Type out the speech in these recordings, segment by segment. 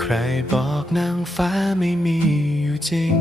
ใครบอกนางฟ้าไม่มีอยู่จริง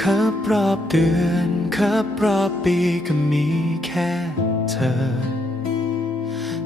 คับรอบเดือนคับรอบปีก็มีแค่เธอ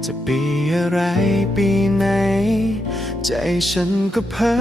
จะปีอะไรปีไหน ใจฉันก็เพ้อ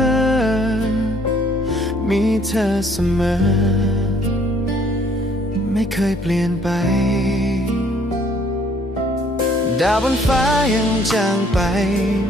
มีเธอเสมอ ไม่เคยเปลี่ยนไป ดาวบนฟ้ายังจางไป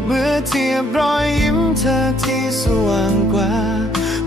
เมื่อเทียบรอยยิ้มเธอที่สว่างกว่า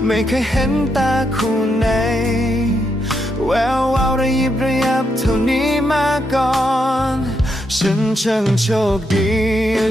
ไม่เคยเห็นตาคู่ไหน แวววาวระยิบระยับเท่านี้มาก่อน ฉันช่างโชคดี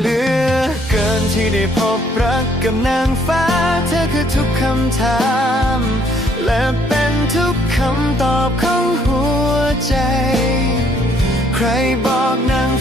เหลือเกินที่ได้พบรักกับนางฟ้า เธอคือทุกคำถาม และเป็นทุกคำตอบของหัวใจ ใครบอก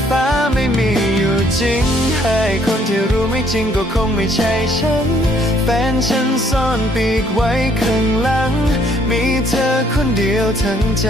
ฟ้าไม่มีอยู่จริงให้คนที่รู้ไม่จริงก็คงไม่ใช่ฉัน แฟนฉันซ่อนปีกไว้ข้างหลัง มีเธอคนเดียวทั้งใจ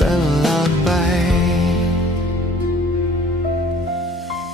ตลอดไป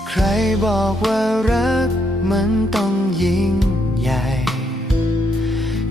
ใครบอกว่ารักมันต้องยิ่งใหญ่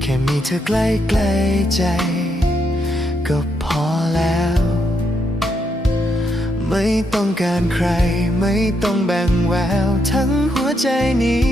แค่มีเธอใกล้ใก็พอแล้ ไม่ต้องการใคร ไม่ต้องแบ่งแววทั้งหัวใจนี้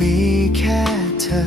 มีแค่เธอ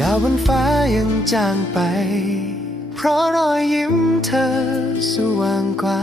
ดาวบนฟ้ายังจางไป เพราะรอยยิ้มเธอสว่างกว่า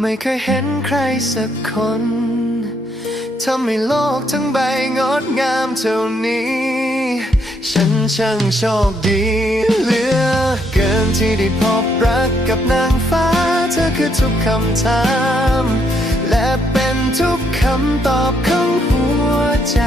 ไม่เคยเห็นใครสักคนทำให้โลกทั้งใบงดงามเท่านี้ ฉันช่างโชคดีเหลือ เกินที่ได้พบรักกับนางฟ้า เธอคือทุกคำถาม และเป็นทุกคำตอบของหัวใจ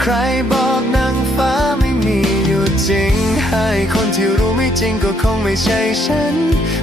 ใครบอกนางฟ้าไม่มีอยู่จริง ให้คนที่รู้ไม่จริงก็คงไม่ใช่ฉัน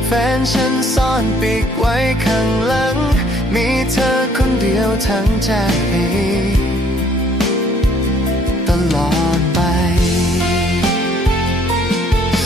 แฟนฉันซ่อนปีกไว้ข้างหลัง มีเธอคนเดียวทั้งใจ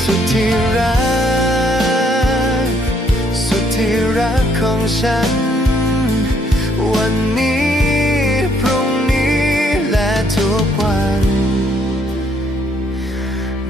สุดที่รัก สุดที่รักของฉัน วันนี้ พรุ่งนี้และทุกวัน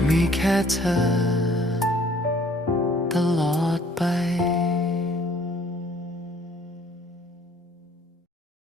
มีแค่เธอ ตลอดไป